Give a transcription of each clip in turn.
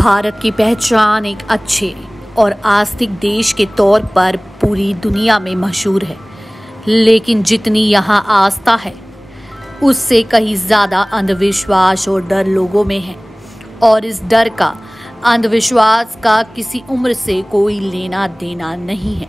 भारत की पहचान एक अच्छे और आस्तिक देश के तौर पर पूरी दुनिया में मशहूर है। लेकिन जितनी यहाँ आस्था है, उससे कहीं ज़्यादा अंधविश्वास और डर लोगों में है। और इस डर का, अंधविश्वास का किसी उम्र से कोई लेना देना नहीं है।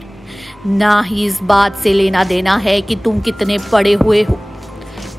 ना ही इस बात से लेना देना है कि तुम कितने पड़े हुए हो,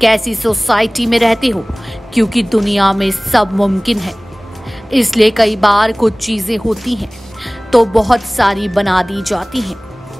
कैसी सोसाइटी में रहते हो, क्योंकि दुनिया में सब मुमकिन है। इसलिए कई बार कुछ चीज़ें होती हैं तो बहुत सारी बना दी जाती हैं।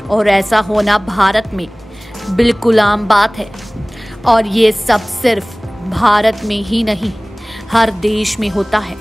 और ऐसा होना भारत में बिल्कुल आम बात है। और ये सब सिर्फ़ भारत में ही नहीं, हर देश में होता है।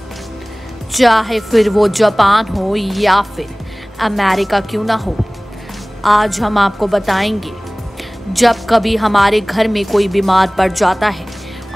चाहे फिर वो जापान हो या फिर अमेरिका क्यों ना हो, आज हम आपको बताएँगे, जब कभी हमारे घर में कोई बीमार पड़ जाता है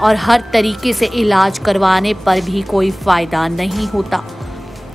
और हर तरीके से इलाज करवाने पर भी कोई फ़ायदा नहीं होता।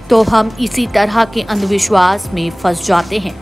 तो हम इसी तरह के अंधविश्वास में फंस जाते हैं।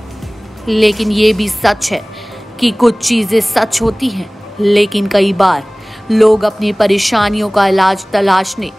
लेकिन ये भी सच है कि कुछ चीज़ें सच होती हैं। लेकिन कई बार लोग अपनी परेशानियों का इलाज तलाशने,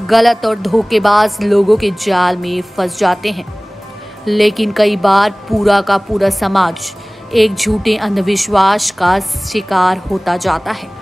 गलत और धोखेबाज लोगों के जाल में फंस जाते हैं। लेकिन कई बार पूरा का पूरा समाज एक झूठे अंधविश्वास का शिकार होता जाता है।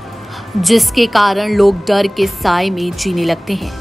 जिसके कारण लोग डर के साय में जीने लगते हैं।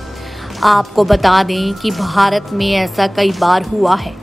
आपको बता दें कि भारत में ऐसा कई बार हुआ है,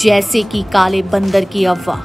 जैसे कि काले बंदर की अफवाह,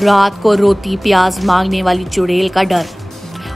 रात को रोटी प्याज मांगने वाली चुड़ैल का डर,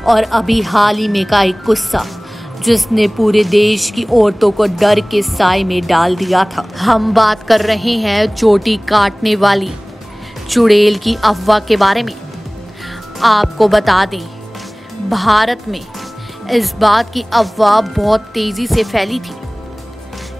और अभी हाल ही में का एक गुस्सा, जिसने पूरे देश की औरतों को डर के साय में डाल दिया था। हम बात कर रहे हैं चोटी काटने वाली चुड़ैल की अफवाह के बारे में। आपको बता दें भारत में इस बात की अफवाह बहुत तेज़ी से फैली थी।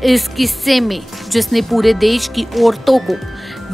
इस किस्से में जिसने पूरे देश की औरतों को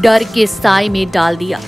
डर के साय में डाल दिया,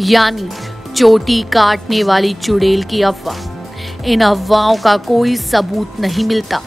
यानी चोटी काटने वाली चुड़ैल की अफवाह। इन अफवाहों का कोई सबूत नहीं मिलता,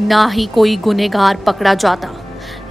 ना ही कोई गुनहगार पकड़ा जाता।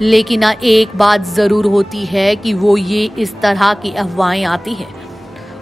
लेकिन एक बात ज़रूर होती है कि वो ये इस तरह की अफवाहें आती है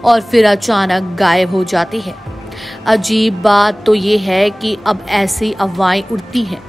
और फिर अचानक गायब हो जाती है। अजीब बात तो ये है कि अब ऐसी अफवाहें उड़ती हैं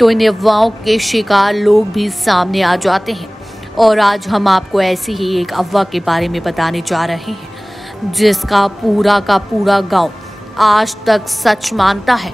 तो इन अफवाहों के शिकार लोग भी सामने आ जाते हैं। और आज हम आपको ऐसी ही एक अफवाह के बारे में बताने जा रहे हैं, जिसका पूरा का पूरा गाँव आज तक सच मानता है।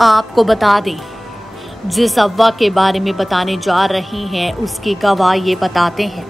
आपको बता दें, जिस अफवाह के बारे में बताने जा रहे हैं, उसके गवाह ये बताते हैं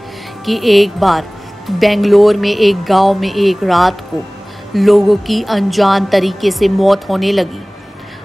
कि एक बार बेंगलोर में एक गाँव में एक रात को लोगों की अनजान तरीके से मौत होने लगी।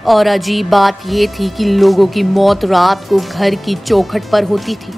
और अजीब बात ये थी कि लोगों की मौत रात को घर की चौखट पर होती थी।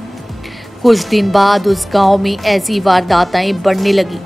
कुछ दिन बाद उस गाँव में ऐसी वारदातें बढ़ने लगी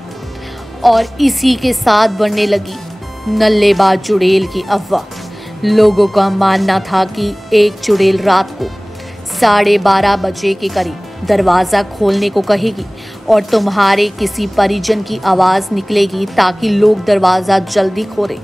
और इसी के साथ बढ़ने लगी नल्लेबाज चुड़ैल की अफवाह। लोगों का मानना था कि एक चुड़ैल रात को साढ़े बारह बजे के करीब दरवाज़ा खोलने को कहेगी। और तुम्हारे किसी परिजन की आवाज़ निकलेगी ताकि लोग दरवाज़ा जल्दी खोलें।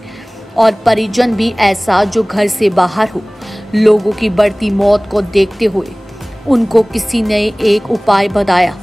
और परिजन भी ऐसा जो घर से बाहर हो। लोगों की बढ़ती मौत को देखते हुए उनको किसी ने एक उपाय बताया।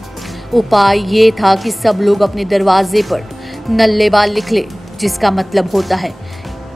उपाय ये था कि सब लोग अपने दरवाजे पर नल्लेबाल लिख ले, जिसका मतलब होता है,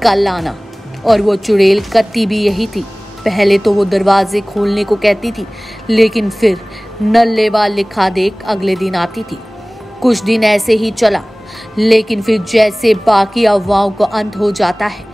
कल आना। और वो चुड़ैल करती भी यही थी। पहले तो वो दरवाजे खोलने को कहती थी, लेकिन फिर नल्लेबाल लिखा देख अगले दिन आती थी। कुछ दिन ऐसे ही चला, लेकिन फिर जैसे बाकी अफवाहों का अंत हो जाता है,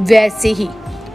वैसे ही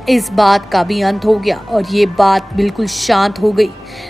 इस बात का भी अंत हो गया और ये बात बिल्कुल शांत हो गई।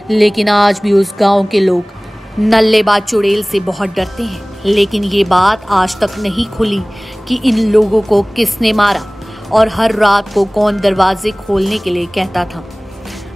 लेकिन आज भी उस गाँव के लोग नल्लेबाज चुड़ैल से बहुत डरते हैं, लेकिन ये बात आज तक नहीं खुली कि इन लोगों को किसने मारा। और हर रात को कौन दरवाजे खोलने के लिए कहता था,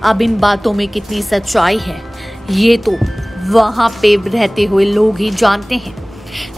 अब इन बातों में कितनी सच्चाई है, ये तो वहाँ पे रहते हुए लोग ही जानते हैं।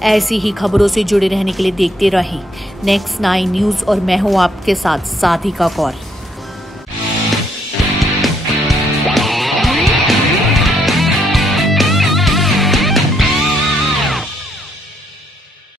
ऐसी ही खबरों से जुड़े रहने के लिए देखते रहें नेक्स्ट नाइन न्यूज़ और मैं हूँ आपके साथ साधिका कौर।